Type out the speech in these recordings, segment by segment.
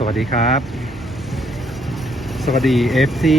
สวัสดีครับ สวัสดีเอฟซี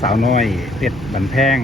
สาวน้อยเป็ดบันแพง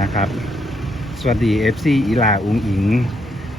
นะครับ สวัสดีเอฟซีอีลาอุงอิง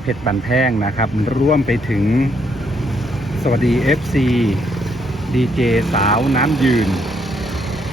เพชรบันแพงนะครับ ร่วมไปถึง สวัสดีเอฟซีดีเจสาวน้ำยืน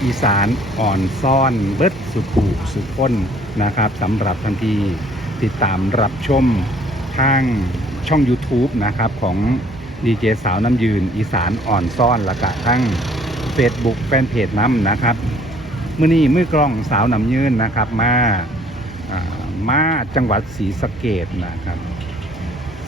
อีสานอ่อนซ่อนเบิดสุขุสุขคนนะครับสำหรับทันทีติดตามรับชมทางช่อง YouTube นะครับของ ดีเจสาวน้ำยืน อีสานอ่อนซ่อนละกะทั้ง Facebook แฟนเพจน้ำนะครับเมื่อนี้มือกล้องสาวน้ำยืนนะครับมาามาจังหวัดศรีสะเกดนะครับ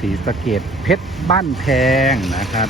ศรีสะเกดเพชรบ้านแพงนะครับ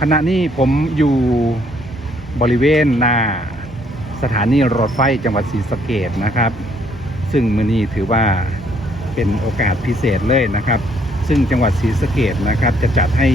ขณะนี้ผมอยู่บริเวณหน้าสถานีรถไฟจังหวัดศรีสะเกดนะครับ ซึ่งมื้อนี้ถือว่าเป็นโอกาสพิเศษเลยนะครับ ซึ่งจังหวัดศรีสะเกดนะครับ จะจัดให้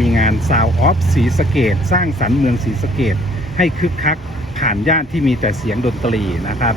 มีงาน Sound of ศรีสะเกดสร้างสรรค์เมืองศรีสะเกดให้คึกคักผ่านย่านที่มีแต่เสียงดนตรีนะครับ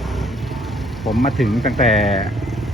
ผมมาถึงตั้งแต่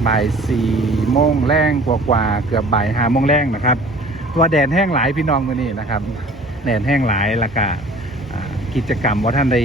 บ่ายสี่โมงแรงกว่าๆเกือบบ่ายห้าโมงแรงนะครับว่าแดดแห้งหลายพี่น้องมือนี้นะครับแดดแห้งหลายแล้วก็กิจกรรมว่าท่านได้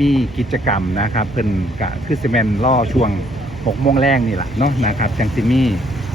มีกิจกรรมนะครับเพิ่นกะคือซีเมนล่อช่วง6โมงแรงนี่แหละเนาะนะครับจังซิมี่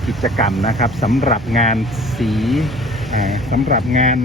กิจกรรมนะครับสำหรับงานสีสำหรับงาน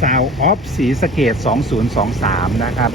Sound of สีสะเกต 2023 นะครับ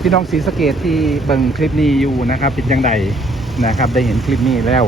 พี่น้องสีสะเกตที่เบิ่งคลิปนี้อยู่นะครับเป็นยังไงนะครับได้เห็นคลิปนี้แล้ว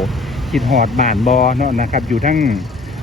คิดหอดบานบอเนาะนะครับ อยู่ทั้ง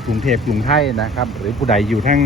กรุงเทพกรุงไทยนะครับ หรือผู้ใดอยู่ทั้ง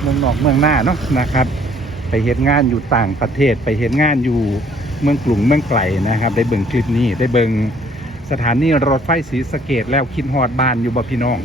เมืองนอกเมืองหน้าเนาะนะครับ ไปเห็นงานอยู่ต่างประเทศไปเห็นงานอยู่เมืองกรุงเมืองไกลนะครับ ได้เบิ่งคลิปนี้ได้เบิ่ง สถานีรถไฟสีสะเกตแล้วคิดหอดบ้านอยู่บ่พี่น้อง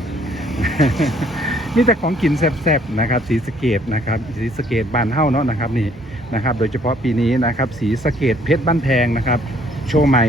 นี่แต่ของกินแซ่บๆนะครับ สีสะเกตนะครับ สีสะเกตบ้านเฮ้าเนาะนะครับนี่นะครับ โดยเฉพาะปีนี้นะครับ สีสะเกดเพชรบ้านแพงนะครับ โชว์ใหม่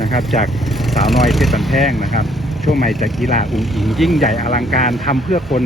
นะครับ จากสาวน้อยเพชรบ้านแพงนะครับโชว์ใหม่จากกีฬาอุ้งอิงยิ่งใหญ่อลังการทำเพื่อคน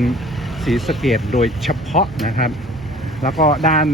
สีสะเกดโดยเฉพาะนะครับ แล้วก็ด้าน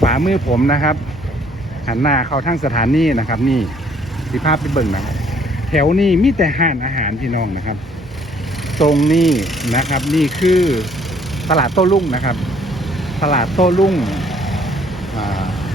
ขวามือผมนะครับหันหน้าเข้าทางสถานีนะครับนี่ สิภาพไปเบิ่งนะครับแถวนี้มีแต่ห้านอาหารพี่น้องนะครับ ตรงนี้นะครับ นี่คือตลาดโต้รุ่งนะครับ ตลาดโต้รุ่ง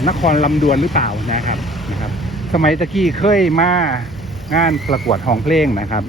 นครลำดวนหรือเปล่านะครับนะครับ สมัยตะกี้เคยมางานประกวดห้องเพลงนะครับ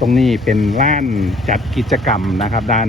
ตรงนี้เป็นล้านจัดกิจกรรมนะครับ ด้าน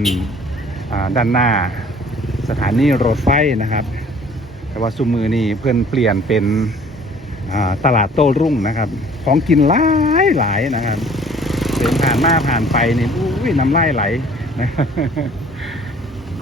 ด้านหน้าสถานีรถไฟนะครับ แต่ว่าสุมือนี่เพื่อนเปลี่ยนเป็น ตลาดโต้รุ่งนะครับ ของกินหลายหลายนะครับเดินผ่านมาผ่านไปนี่อุ้ยน้ำลายไหลนะครับ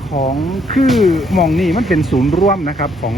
ของคือมองนี่มันเป็นศูนย์ร่วมนะครับ ของ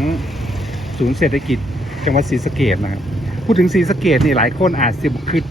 ศูนย์เศรษฐกิจจังหวัดศรีสะเกดนะครับ พูดถึงศรีสะเกดนี่หลายคนอาจสิบคิด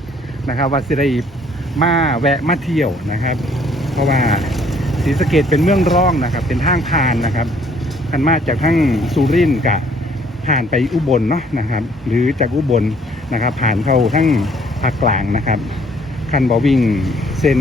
นะครับ ว่าสิได้มาแวะมาเที่ยวนะครับ เพราะว่าศรีสะเกดเป็นเมืองร่องนะครับ เป็นทางผ่านนะครับคันมาจากทั้งสุรินทร์กับ ผ่านไปอุบลเนาะนะครับ หรือจากอุบลนะครับ ผ่านเข้าทั้งภาคกลางนะครับคันบอวิ่งเส้น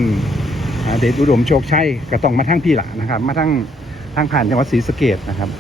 เดชอุดมโชคชัยก็ต้องมาทั้งพี่หละนะครับ มาทั้งทางผ่านจังหวัดศรีสะเกดนะครับ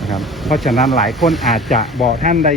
นะครับ เพราะฉะนั้นหลายคนอาจจะบอกท่านได้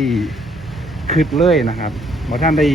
คืดเลยนะครับบอกท่านได้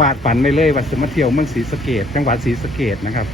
วาดฝันไปเลยว่าสมเที่ยวเมืองศรีสะเกดจังหวัดศรีสะเกดนะครับ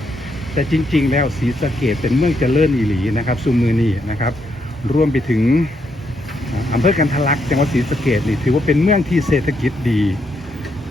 แต่จริง ๆ แล้วศรีสะเกดเป็นเมืองเจริญอีหลีนะครับสุมือนีนะครับ รวมไปถึง อำเภอกันทะลักจังหวัดศรีสะเกดนี่ถือว่าเป็นเมืองที่เศรษฐกิจดี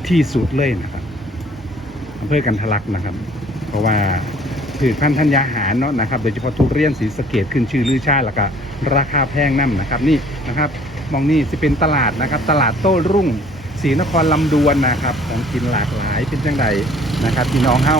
ที่สุดเลยนะครับอำเภอกันทะลักนะครับ เพราะว่าถือพันธุ์ธัญญาหารเนาะนะครับ โดยเฉพาะทุเรียนสีสะเกดขึ้นชื่อลือชาติแล้วก็ราคาแพงน้ำนะครับ นี่นะครับมองนี่จะเป็นตลาดนะครับ ตลาดโต้รุ่งศรีนครลำดวนนะครับ ของกินหลากหลายเป็นจังใดนะครับพี่น้องเฮ้า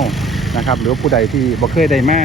นะครับ หรือผู้ใดที่บ่เคยได้มา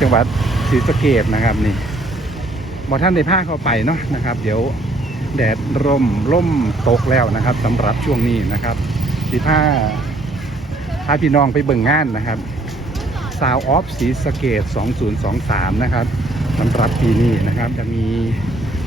จังหวัดศรีสะเกดนะครับนี่ บอท่านได้ผ้าเข้าไปเนาะนะครับ เดี๋ยวแดดร่มร่มตกแล้วนะครับสำหรับช่วงนี้นะครับสีผ้าพาพี่น้องไปเบิ่งงานนะครับ Sound of สีสะเกต 2023 นะครับสำหรับปีนี้นะครับ จะมี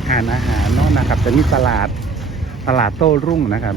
อาหารอาหารเนาะนะครับ จะมีตลาดตลาดโต้รุ่งนะครับ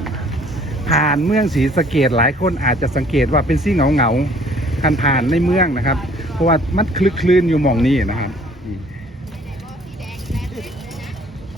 ผ่านเมืองศรีสะเกดหลายคนอาจจะสังเกตว่าเป็นซี่เหงาเหงาๆคันผ่านในเมืองนะครับ เพราะว่ามันคลึกคลื่นอยู่มองนี้นะครับ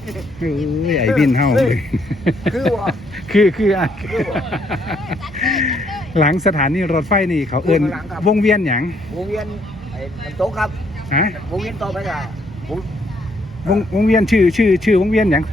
นี่เฮ้ยไอ้บินเฮ้าคือว่าคือคืออะหลังสถานีรถไฟนี่เขาเอินวงเวียนหยังวงเวียนไอ้น้ำตกครับฮะวงเวียนต่อไปก็วงวงวงเวียนชื่อชื่อชื่อวงเวียนอย่าง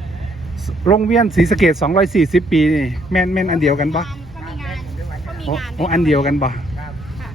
โรงเวียนศรีสะเกด240 ปีนี่แม่นแม่นอันเดียวกันปะเขามีงานเขามีโอ้งานโอ้อันเดียวกันปะครับค่ะ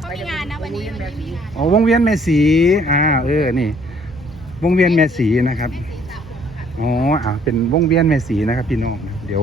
เขามีงานนะวันนี้วันนี้มีงานอ๋อวงเวียนแม่สีอ่าเออนี่ วงเวียนแม่สีนะครับ แม่สีสาวค่ะ อ๋ออ่าเป็นวงเวียนแม่สีนะครับ พี่น้องนะเดี๋ยว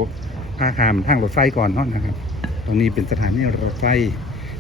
พาขามทางรถไฟก่อนเนาะนะครับ ตรงนี้เป็นสถานีรถไฟ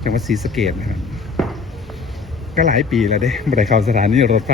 จังหวัดศรีสะเกดนะครับ ก็หลายปีแล้วเด้ไม่ได้เข้าสถานีรถไฟ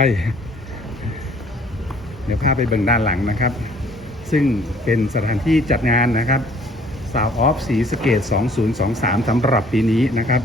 เดี๋ยวพาไปเบิ่งด้านหลังนะครับ ซึ่งเป็นสถานที่จัดงานนะครับสาวออฟสีสะเกต 2023 สำหรับปีนี้นะครับ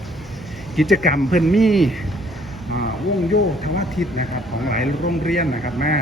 กิจกรรมเพิ่นมีอ่วงโยธวาทิตนะครับ ของหลายโรงเรียนนะครับแม่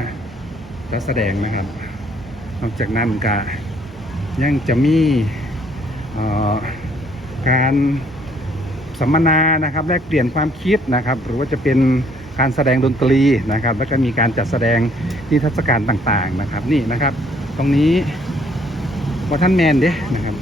าจัดแสดงนะครับ นอกจากนั้นก็ยังจะมีการสัมมนานะครับแลกเปลี่ยนความคิดนะครับ หรือว่าจะเป็นการแสดงดนตรีนะครับ แล้วก็มีการจัดแสดงนิทรรศการต่างๆนะครับ นี่นะครับ ตรงนี้ว่าท่านแมนเด้นะครับ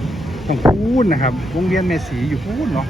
ต้องพูดนะครับ วงเวียนแม่สีอยู่พูดเนาะ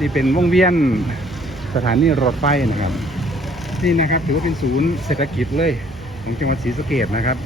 นี่เป็นวงเวียนสถานีรถไฟนะครับ นี่นะครับถือว่าเป็นศูนย์เศรษฐกิจเลย ของจังหวัดศรีสะเกดนะครับ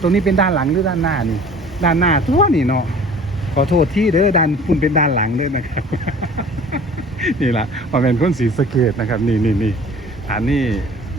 ตรงนี้เป็นด้านหลังหรือด้านหน้านี่ ด้านหน้าทั่วนี่เนาะขอโทษที่เด้อด้านคุณเป็นด้านหลังด้วยนะครับ นี่แหละมาเป็นคนศรีสะเกดนะครับ นี่นี่นี่สถานี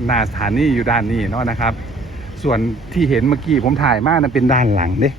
หน้าสถานีอยู่ด้านนี้เนาะนะครับ ส่วนที่เห็นเมื่อกี้ผมถ่ายมานั้นเป็นด้านหลังเด้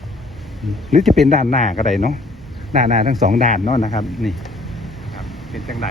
หรือจะเป็นด้านหน้าก็ได้เนาะหน้าหน้าทั้งสองด้านเนาะนะครับ นี่ครับเป็นจังได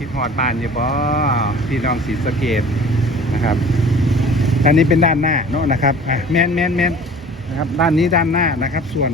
คิดฮอดบ้านอยู่บ่พี่น้องศรีสะเกดนะครับ อันนี้เป็นด้านหน้าเนาะนะครับอะแมนแมนแมนนะครับ ด้านนี้ด้านหน้านะครับ ส่วน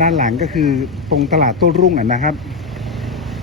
ด้านหลังก็คือตรงตลาดโต้รุ่งอะนะครับ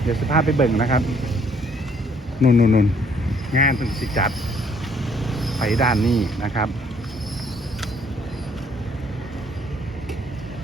เดี๋ยวสภาพไปเบิ่งนะครับนุ่นนุ่นนุ่นงานเพิ่งสิจัดไปด้านนี้นะครับ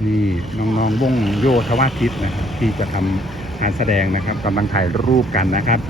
นี่น้องๆวงโยธวาทิตนะครับที่จะทำ การแสดงนะครับกำลังถ่ายรูปกันนะครับ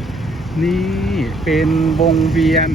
นี่เป็นวงเวียน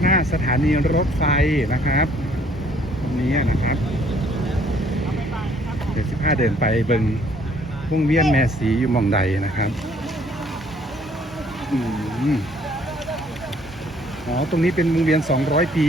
หน้าสถานีรถไฟนะครับตรงนี้นะครับเดี๋ยวสิบห้าเดินไปเบิงวงเวียนแม่สีอยู่มองใดนะครับอืมอ๋อตรงนี้เป็นวงเวียน 200 ปี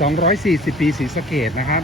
240 ปีศรีสะเกดนะครับ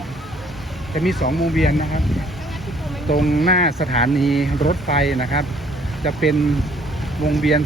จะมี 2 วงเวียนนะครับ ตรงหน้าสถานีรถไฟนะครับ จะเป็นวงเวียน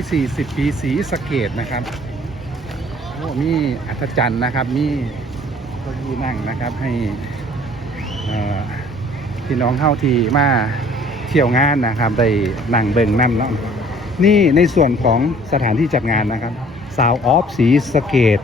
240 ปีศรีสเกดนะครับโอ้มีอัศจรรย์นะครับมีเก้าอี้นั่งนะครับให้พี่น้องเข้าทีมาเที่ยวงานนะครับได้นั่งเบิ่งน้ำแล้วนี่ในส่วนของสถานที่จัดงานนะครับสาวออฟสีสเกต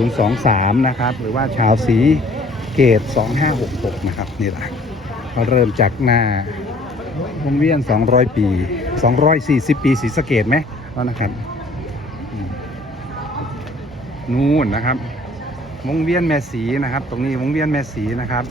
2023 นะครับ หรือว่าชาวสีเกต 2566 นะครับ นี่แหละ เริ่มจากหน้าวงเวียน 200 ปี 240 ปีสีสะเกตไหมแล้วนะครับ นู่นนะครับ วงเวียนแม่สีนะครับ ตรงนี้วงเวียนแม่สีนะครับ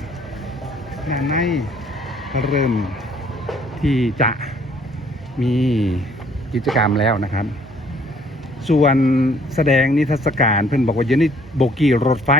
ด้านในเริ่มที่จะมีกิจกรรมแล้วนะครับ ส่วนแสดงนิทรรศการเพิ่อนบอกว่าเดี๋ยนี้โบกี้รถไฟ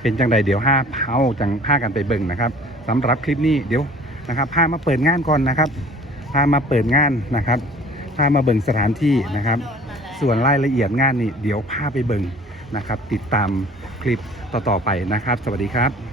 เป็นจังใดเดี๋ยวห้าเผาจังผ้ากันไปเบิ่งนะครับสำหรับคลิปนี้เดี๋ยวนะครับพามาเปิดงานก่อนนะครับพามาเปิดงานนะครับพามาเบิ่งสถานที่นะครับ ส่วนรายละเอียดงานนี่เดี๋ยวพาไปเบิ่งนะครับ ติดตามคลิปต่อๆไปนะครับ สวัสดีครับ